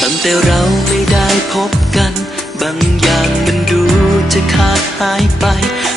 แต่เราไม่ได้พบกัน บางอย่างมันดูจะขาดหายไป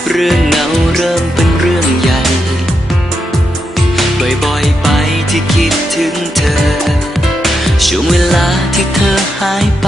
เรื่องเงาเริ่มเป็นเรื่องใหญ่ บ่อยๆไปที่คิดถึงเธอ ช่วงเวลาที่เธอหายไป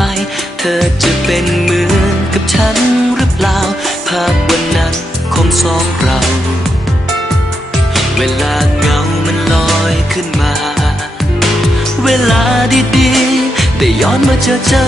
เธอจะเป็นเหมือนกับฉันหรือเปล่า ภาพวันนั้นของสองเรา เวลาเงามันลอยขึ้นมา เวลาดีๆ แต่ย้อนมาเจอเจอ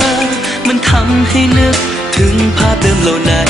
มันทำให้นึก ถึงภาพเดิมเหล่านั้น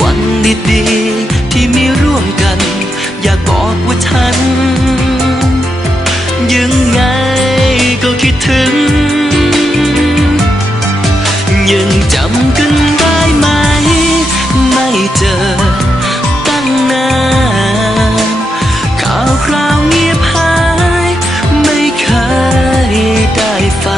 วันดีๆ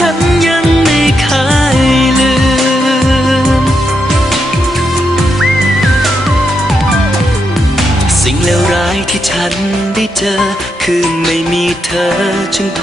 ฉันยังไม่เคยลืม สิ่งเลวร้ายที่ฉันได้เจอ คือไม่มีเธอจึงท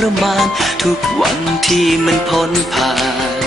รมาน ทุกวันที่มันพ้นผ่าน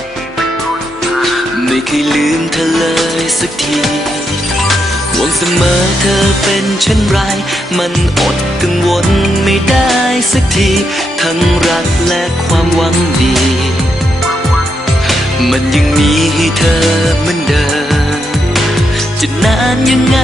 ไม่เคยลืมเธอเลยสักที ห่วงเสมอเธอเป็นเช่นไร มันอดกังวลไม่ได้สักที ทั้งรักและความหวังดี มันยังมีให้เธอเหมือนเดิม จะนานยังไง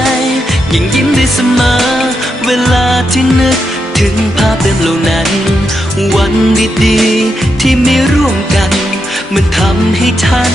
ยังยิ้มได้เสมอ เวลาที่นึกถึงภาพเดิมเหล่านั้น วันดีๆที่มีร่วมกัน มันทำให้ฉัน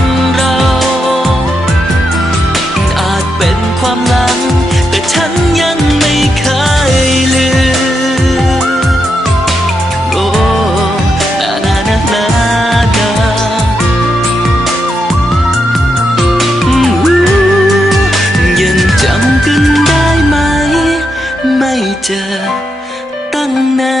หน้า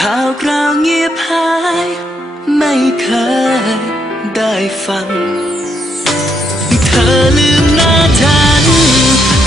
ข่าวคราวเงียบหาย ไม่เคยได้ฟัง เธอลืมหน้าฉัน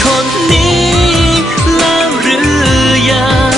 คนนี้แล้วหรือยัง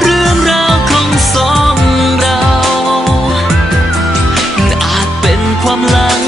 เรื่องราวของสองเรา อาจเป็นความหลัง